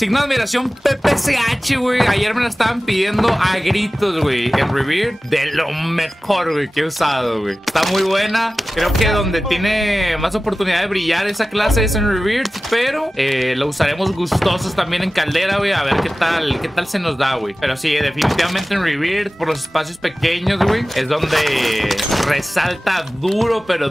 Signo de admiración PPCH, güey. Ayer me la estaban pidiendo a gritos, güey. En Revere. De lo mejor, güey, que he usado, güey. Está muy buena. Creo que donde tiene más oportunidad de brillar esa clase es en Revere. Pero eh, lo usaremos gustosos también en Caldera, güey. A ver qué tal, qué tal se nos da, güey. Pero sí, definitivamente en Revere, por los espacios pequeños, güey. Es donde resalta duro, pero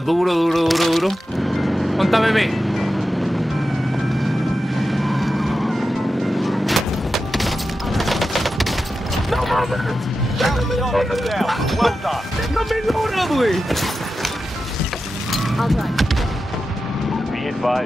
duro, duro, duro, duro. ¿Cuánta bebé? ¡No me logra, güey!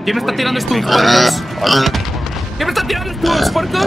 ¿Quién me está tirando estos being puercos? ¿Quién me está tirando estos puercos?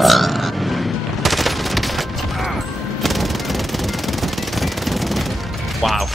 Wow.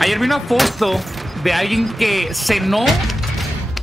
Ayer vi una foto de alguien que cenó,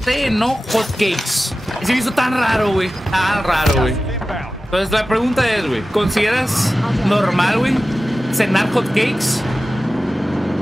cenó hotcakes. Se me hizo tan raro, güey. Tan raro, güey. Entonces la pregunta es, güey, ¿consideras normal, güey, cenar hotcakes?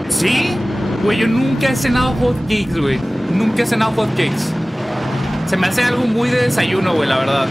¿Sí? Güey, yo nunca he cenado hotcakes, güey. Nunca he cenado hotcakes. Se me hace algo muy de desayuno, güey, la verdad.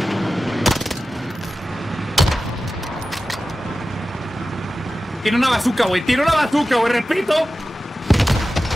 Tiene una bazooka, güey. Tiene una bazooka, güey. Repito.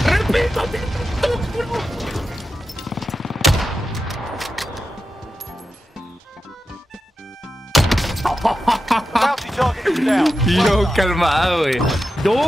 Repito. tiene una bazooka. Yo, calmado, güey. Yo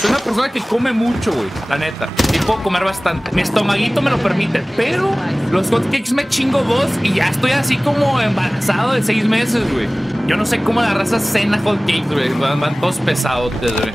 soy una persona que come mucho, güey. La neta. Y puedo comer bastante. Mi estomaguito me lo permite. Pero los hotcakes me chingo dos y ya estoy así como embarazado de seis meses, güey. Yo no sé cómo la raza cena hotcakes, güey. Van, van todos pesados, güey.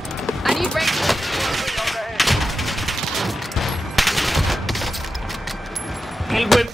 El güey.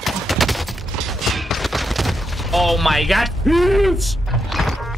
Oh my god.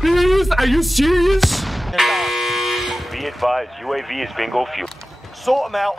Please. Are you serious? Be advised, UAV is bingo fuel. Sort them out.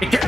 Redeployment.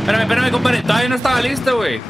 Espérame, espérame, compadre. Todavía no estaba listo, güey.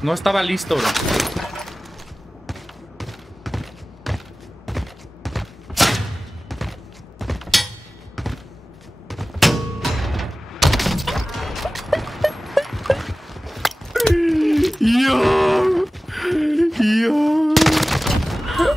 No estaba listo, bro.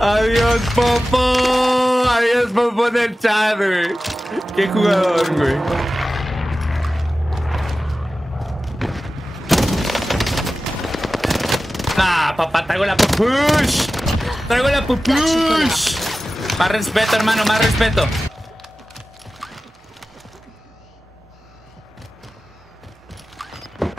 Adiós, Popo. Adiós, Popo en el chat, güey. Qué jugador, güey. Ah, papá, traigo la push. Traigo la push. Más respeto, hermano, más respeto.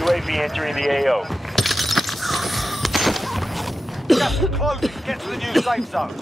UAV entering the AO. Gas is closing. Get to the new safe zone.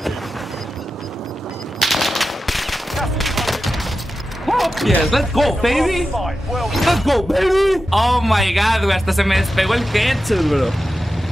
Gas is closing. Yes, let's go, baby. Let's go, baby. Oh my god, güey. Hasta se me despegó el headset, bro.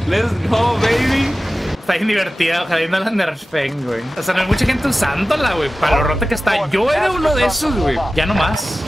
Let's go, baby. Está bien divertida, ojalá y no la nerfen, güey. O sea, no hay mucha gente usándola, güey. Para lo rota que está. Yo era uno de esos, güey. Ya no más.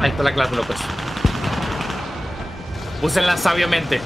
Ahí está la clase, locos. Úsenla sabiamente.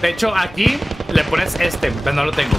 De hecho, aquí le pones este, pero no lo tengo.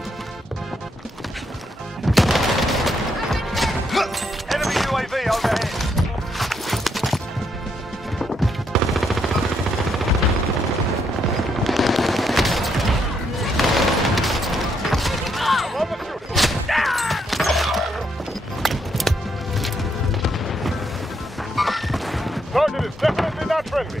is definitely not friendly.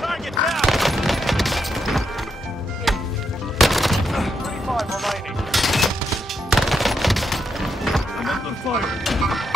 Target down! 25 remaining. I'm under fire.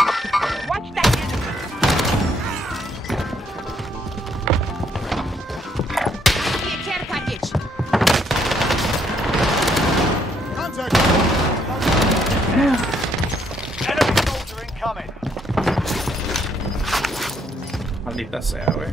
nicht dasselbe.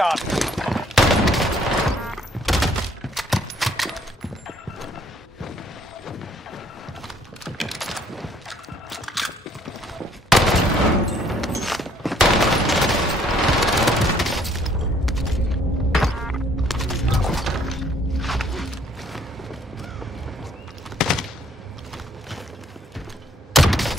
Done.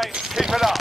Ten remain. Keep it up.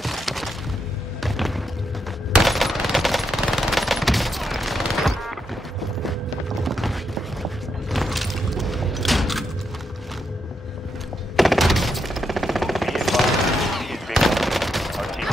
Be advised, UAV is bingo fuel. RTB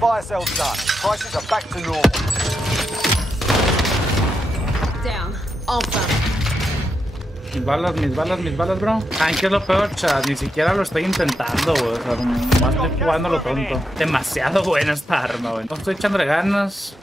Fire sales done. Prices are back to normal. Down. Alpha. Mis balas, mis balas, mis balas, bro. ¿Saben qué es lo peor, chat? Ni siquiera lo estoy intentando, güey. O sea, más estoy jugando lo tonto. Demasiado buena esta arma, güey. No estoy echando ganas.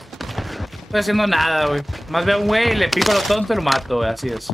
No estoy haciendo nada, güey. Más veo un güey le pico lo tonto y lo mato, güey. Así es.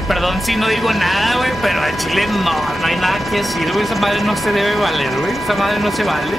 Perdón si no digo nada, güey, pero a Chile no, no hay nada que decir, güey. Esa madre no se debe valer, güey. Esa madre no se vale.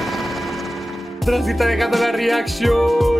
Está dejando la reacción.